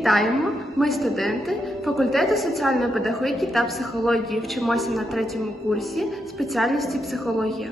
Вітаємо! Ми студенти факультету соціальної педагогіки та психології. Вчимося на третьому курсі спеціальності психологія.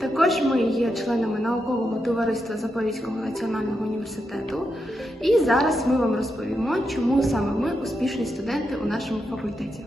Також ми є членами наукового товариства Запорізького національного університету. І зараз ми вам розповімо, чому саме ми успішні студенти у нашому факультеті.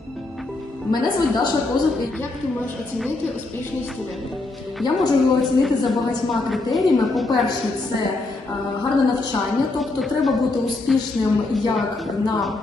Мене звуть Даша Козак. Як ти можеш оцінити успішність студента? Я можу його оцінити за багатьма критеріями. По-перше, це е, гарне навчання, тобто треба бути успішним як на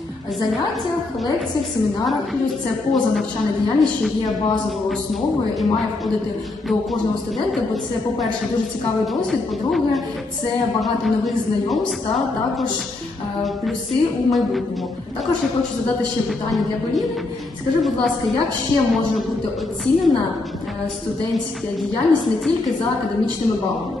заняттях, лекціях, семінарах. Плюс це позанавчальна діяльність, що є базовою основою і має входити до кожного студента. Бо це, по-перше, дуже цікавий досвід. По-друге, це багато нових знайомств та також е, плюси у майбутньому. Також я хочу задати ще питання для Поліни. Скажи, будь ласка, як ще може бути оцінена е, студентська діяльність не тільки за академічними балами?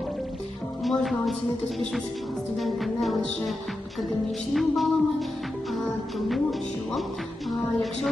Можна оцінити успішність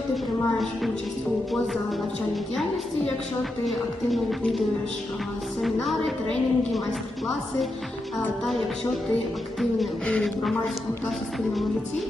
ти приймаєш участь у позанавчальній діяльності, якщо ти активно відвідуєш семінари, тренінги, майстер-класи, та якщо ти активний у громадському та суспільному житті,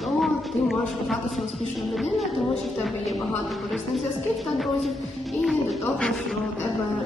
то ти можеш вважатися успішною людиною, тому що в тебе є багато корисних зв'язків та друзів, і до того, що у тебе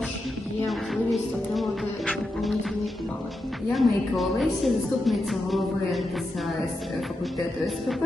також є можливість отримати доповнительні бали. Я Мейка Олеся, заступниця голови НТСАС факультету СПП.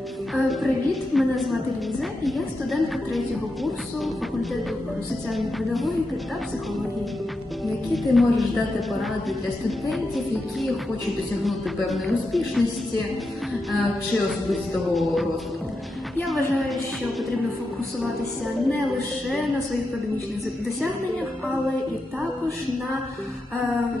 Е, Привіт, мене звати Ліза, і я студентка третього курсу факультету соціальної педагогіки та психології. Які ти можеш дати поради для студентів, які хочуть досягнути певної успішності е, чи особистого розвитку? Я вважаю, що потрібно фокусуватися не лише на своїх академічних досягненнях, але і також на е,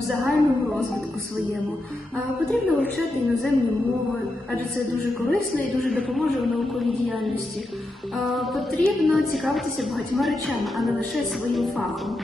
загальному розвитку Е, потрібно вивчати іноземні мови, адже це дуже корисно і дуже допоможе у науковій діяльності. Потрібно цікавитися багатьма речами, а не лише своїм фахом.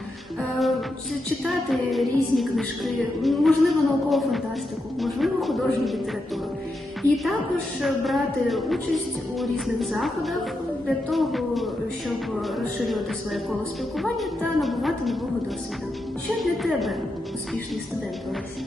Читати різні книжки, можливо, наукову фантастику, можливо, художню літературу. І також брати участь у різних заходах для того, щоб розширювати своє коло спілкування та набувати нового досвіду. Що для тебе успішний студент, Олеся?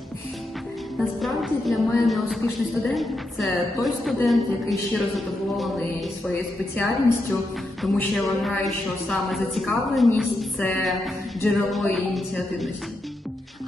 Насправді для мене успішний студент це той студент, який щиро задоволений своєю спеціальністю, тому що я вважаю, що саме зацікавленість це джерело ініціативності.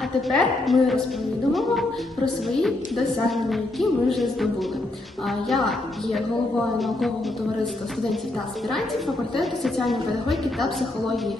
А тепер ми розповідаємо вам про свої досягнення, які ми вже здобули. Я є головою наукового товариства студентів та аспірантів факультету соціальної педагогіки та психології.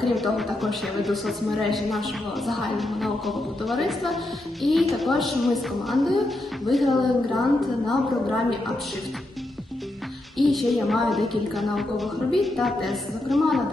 Крім того, також я веду соцмережі нашого загального наукового товариства. І також ми з командою виграли грант на програмі Upshift. І ще я маю декілька наукових робіт та тез, зокрема на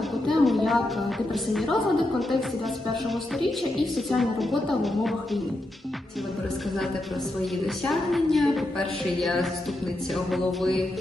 е, депресивні розлади в контексті 21 століття і соціальна робота в умовах війни. Хотіла би розказати про свої досягнення. По-перше, я заступниця голови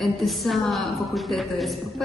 НТСА факультету СПП.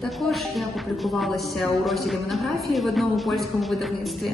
Також я публікувалася у розділі монографії в одному польському видавництві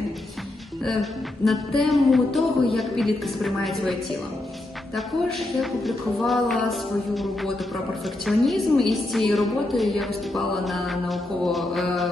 е, на тему того, як підлітки сприймають своє тіло. Також я публікувала свою роботу про перфекціонізм, і з цією роботою я виступала на науково. е,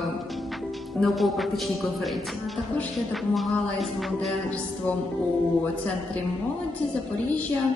науково-практичній конференції. Також я допомагала із волонтерством у центрі молоді Запоріжжя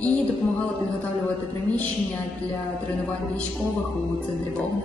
і допомагала підготовлювати приміщення для тренувань військових у центрі Вогник.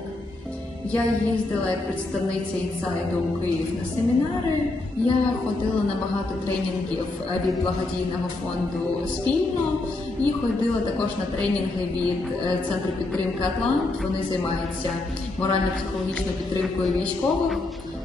Я їздила як представниця інсайду у Київ на семінари. Я ходила на багато тренінгів від благодійного фонду спільно і ходила також на тренінги від е, центру підтримки Атлант. Вони займаються морально-психологічною підтримкою військових.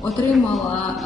Отримала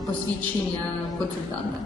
е, посвідчення консультанта.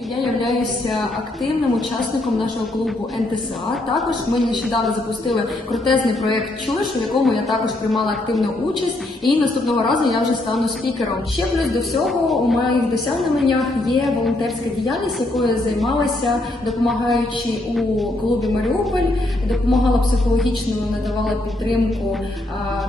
Я являюся активним учасником нашого клубу НТСА. Також ми нещодавно запустили крутезний проєкт Чуєш, у якому я також приймала активну участь, і наступного разу я вже стану спікером. Ще плюс до всього у моїх досягненнях є волонтерська діяльність, якою я займалася, допомагаючи у клубі Маріуполь, допомагала психологічно, надавала підтримку а,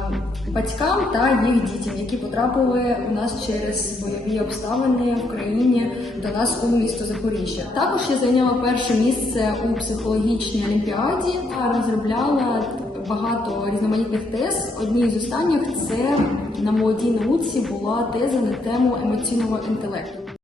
батькам та їх дітям, які потрапили у нас через бойові обставини в країні до нас у місто Запоріжжя. Також я зайняла перше місце у психологічній олімпіаді та розробляла багато різноманітних тез. Одні з останніх це на молодій науці була теза на тему емоційного інтелекту.